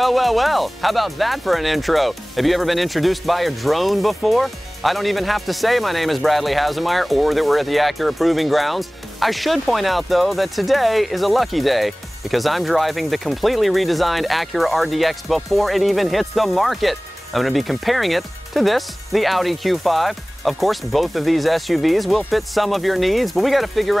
Well, well, well, how about that for an intro? Have you ever been introduced by a drone before? I don't even have to say my name is Bradley Hasemeyer or that we're at the Acura Proving Grounds. I should point out, though, that today is a lucky day because I'm driving the completely redesigned Acura RDX before it even hits the market. I'm going to be comparing it to this, the Audi Q5. Of course, both of these SUVs will fit some of your needs, but we got to figure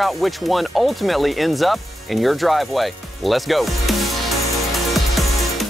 out which one ultimately ends up in your driveway. Let's go.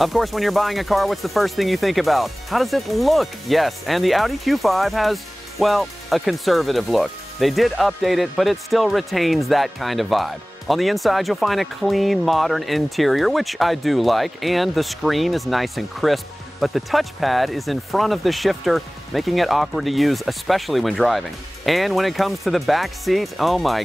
Of course, when you're buying a car, what's the first thing you think about? How does it look? Yes, and the Audi Q5 has, well, a conservative look. They did update it, but it still retains that kind of vibe. On the inside, you'll find a clean, modern interior, which I do like, and the screen is nice and crisp, but the touchpad is in front of the shifter, making it awkward to use, especially when driving. And when it comes to the back seat, oh my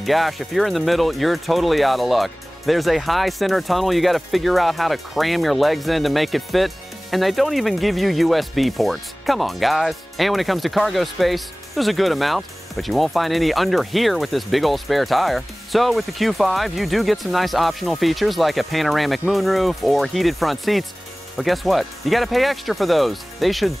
gosh, if you're in the middle, you're totally out of luck. There's a high center tunnel. You got to figure out how to cram your legs in to make it fit. And they don't even give you USB ports. Come on, guys. And when it comes to cargo space, there's a good amount, but you won't find any under here with this big old spare tire. So with the Q5, you do get some nice optional features like a panoramic moonroof or heated front seats. But guess what? You got to pay extra for those. They should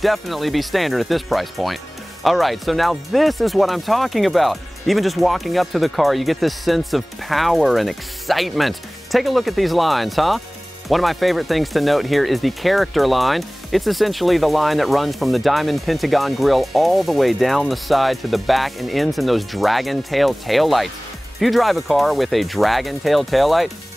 definitely be standard at this price point. All right, so now this is what I'm talking about. Even just walking up to the car, you get this sense of power and excitement. Take a look at these lines, huh? One of my favorite things to note here is the character line. It's essentially the line that runs from the diamond pentagon grille all the way down the side to the back and ends in those dragon tail taillights. If you drive a car with a dragon tail taillight,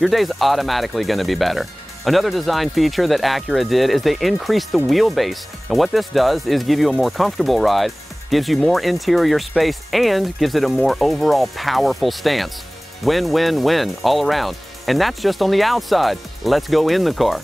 your day's automatically gonna be better. Another design feature that Acura did is they increased the wheelbase. And what this does is give you a more comfortable ride, gives you more interior space, and gives it a more overall powerful stance. Win, win, win all around. And that's just on the outside. Let's go in the car.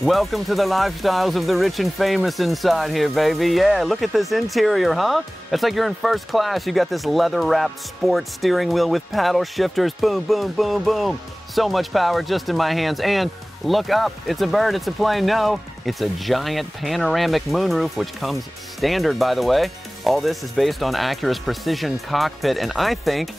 Welcome to the lifestyles of the rich and famous inside here, baby. Yeah, look at this interior, huh? It's like you're in first class. You got this leather wrapped sports steering wheel with paddle shifters. Boom, boom, boom, boom. So much power just in my hands. And Look up. It's a bird. It's a plane. No, it's a giant panoramic moonroof, which comes standard, by the way. All this is based on Acura's precision cockpit, and I think it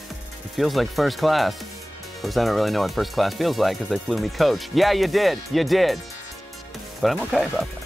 feels like first class. Of course, I don't really know what first class feels like because they flew me coach. Yeah, you did. You did. But I'm okay about that.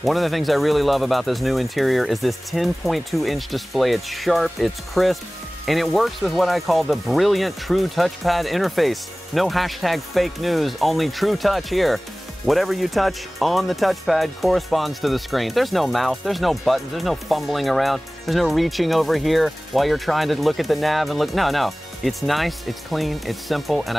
One of the things I really love about this new interior is this 10.2 inch display. It's sharp, it's crisp, and it works with what I call the brilliant True Touchpad interface. No hashtag fake news, only True Touch here. Whatever you touch on the touchpad corresponds to the screen. There's no mouse, there's no buttons, there's no fumbling around, there's no reaching over here while you're trying to look at the nav and look. No, no. It's nice, it's clean, it's simple, and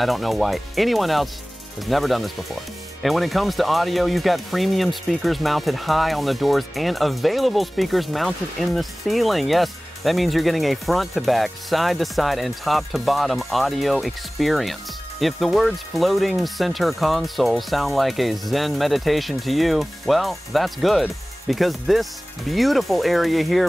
I don't know why anyone else has never done this before. And when it comes to audio, you've got premium speakers mounted high on the doors and available speakers mounted in the ceiling. Yes, that means you're getting a front to back, side to side, and top to bottom audio experience. If the words floating center console sound like a Zen meditation to you, well, that's good, because this beautiful area here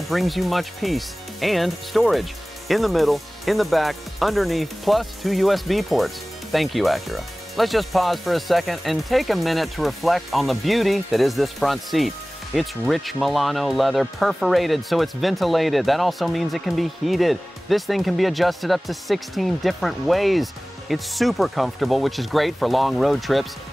brings you much peace and storage. In the middle, in the back, underneath, plus two USB ports. Thank you, Acura. Let's just pause for a second and take a minute to reflect on the beauty that is this front seat. It's rich Milano leather, perforated so it's ventilated. That also means it can be heated. This thing can be adjusted up to 16 different ways. It's super comfortable, which is great for long road trips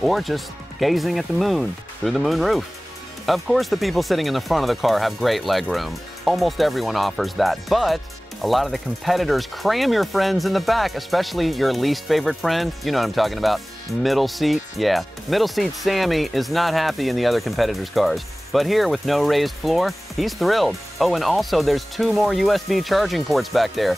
or just gazing at the moon through the moon roof. Of course, the people sitting in the front of the car have great legroom. Almost everyone offers that, but a lot of the competitors cram your friends in the back, especially your least favorite friend. You know what I'm talking about. Middle seat, yeah. Middle seat Sammy is not happy in the other competitors' cars. But here, with no raised floor, he's thrilled. Oh, and also there's two more USB charging ports back there.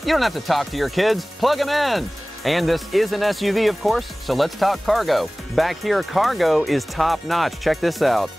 You don't have to talk to your kids, plug them in. And this is an SUV, of course, so let's talk cargo. Back here, cargo is top notch. Check this out.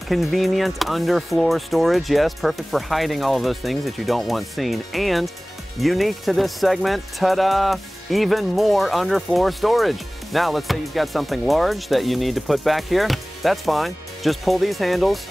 Convenient underfloor storage, yes, perfect for hiding all of those things that you don't want seen. And unique to this segment, ta-da, even more underfloor storage. Now, let's say you've got something large that you need to put back here. That's fine. Just pull these handles.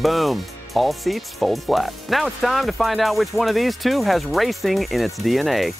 Boom. All seats fold flat. Now it's time to find out which one of these two has racing in its DNA.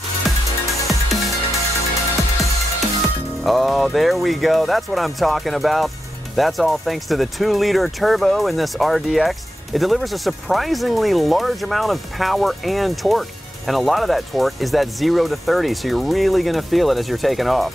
Oh, there we go. That's what I'm talking about. That's all thanks to the 2-liter turbo in this RDX. It delivers a surprisingly large amount of power and torque. And a lot of that torque is that 0 to 30, so you're really going to feel it as you're taking off.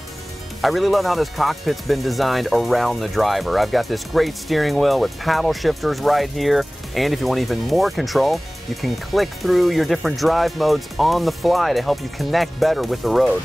I really love how this cockpit's been designed around the driver. I've got this great steering wheel with paddle shifters right here, and if you want even more control, you can click through your different drive modes on the fly to help you connect better with the road.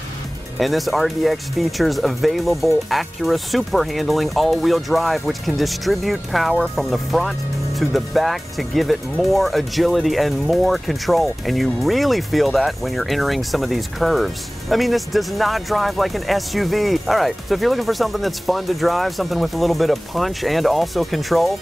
And this RDX features available Acura Super Handling all-wheel drive, which can distribute power from the front to the back to give it more agility and more control. And you really feel that when you're entering some of these curves. I mean, this does not drive like an SUV. All right, so if you're looking for something that's fun to drive, something with a little bit of punch and also control,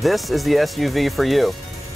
this is the SUV for you.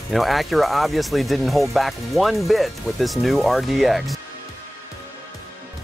You know, Acura obviously didn't hold back one bit with this new RDX.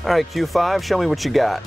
All right, Q5, show me what you got.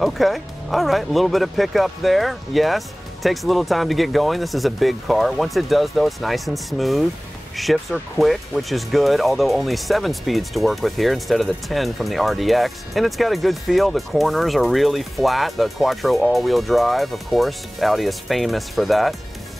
Okay, all right, a little bit of pickup there, yes. Takes a little time to get going. This is a big car. Once it does, though, it's nice and smooth. Shifts are quick, which is good, although only seven speeds to work with here instead of the 10 from the RDX. And it's got a good feel. The corners are really flat. The Quattro all-wheel drive, of course, Audi is famous for that.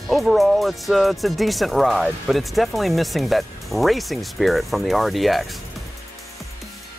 Overall, it's a, it's a decent ride, but it's definitely missing that racing spirit from the RDX.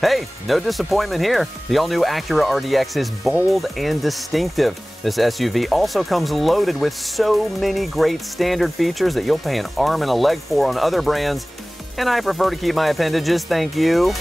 Hey, no disappointment here. The all-new Acura RDX is bold and distinctive. This SUV also comes loaded with so many great standard features that you'll pay an arm and a leg for on other brands, and I prefer to keep my appendages, thank you.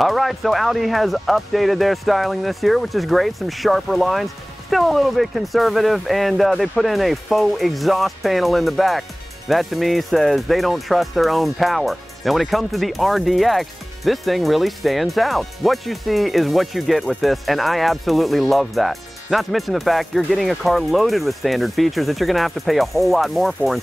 All right, so Audi has updated their styling this year, which is great, some sharper lines. Still a little bit conservative, and uh, they put in a faux exhaust panel in the back. That to me says they don't trust their own power. Now when it comes to the RDX, this thing really stands out. What you see is what you get with this, and I absolutely love that. Not to mention the fact you're getting a car loaded with standard features that you're gonna have to pay a whole lot more for in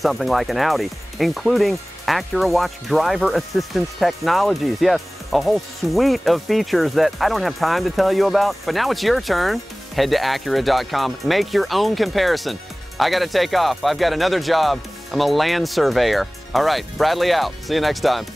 something like an Audi, including Acura Watch driver assistance technologies. Yes, a whole suite of features that I don't have time to tell you about. But now it's your turn. Head to Acura.com, make your own comparison. I got to take off. I've got another job. I'm a land surveyor. All right, Bradley out. See you next time.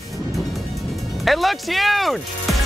It looks huge!